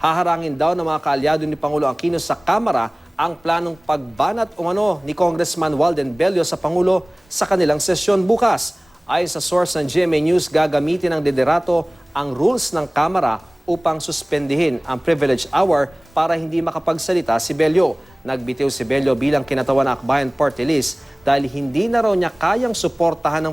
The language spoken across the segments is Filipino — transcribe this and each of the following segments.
Haharangin daw ng mga kaalyado ni Pangulo Aquino sa Kamara ang planong pagbanat umano ni Congressman Walden Bello sa Pangulo sa kanilang sesyon bukas. Ayon sa source ng GMA News, gagamitin ng liderato ang rules ng Kamara upang suspendihin ang privilege hour para hindi makapagsalita si Bello. Nagbitiw si Bello bilang kinatawan ng Akbayan Party List dahil hindi na raw niya kayang suportahan ng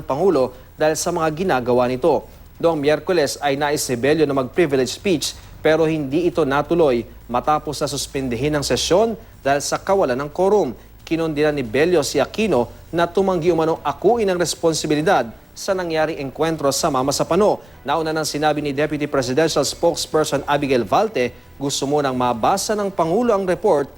Pangulo dahil sa mga ginagawa nito. Noong Miyerkules ay nais si Bello na mag-privilege speech pero hindi ito natuloy matapos na suspindihin ang sesyon dahil sa kawalan ng quorum. Kinundina ni Bello si Aquino na tumanggi umanong akuin ang responsibilidad sa nangyaring engkwentro sa Mama sa Pano. Nauna nang sinabi ni Deputy Presidential Spokesperson Abigail Valte, gusto mo nang mabasa ng Pangulo ang report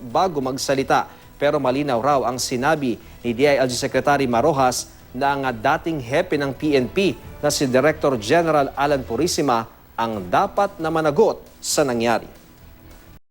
bago magsalita. Pero malinaw raw ang sinabi ni DILG Secretary Marojas na ang dating hepe ng PNP na si Director General Alan Purisima ang dapat na managot sa nangyari.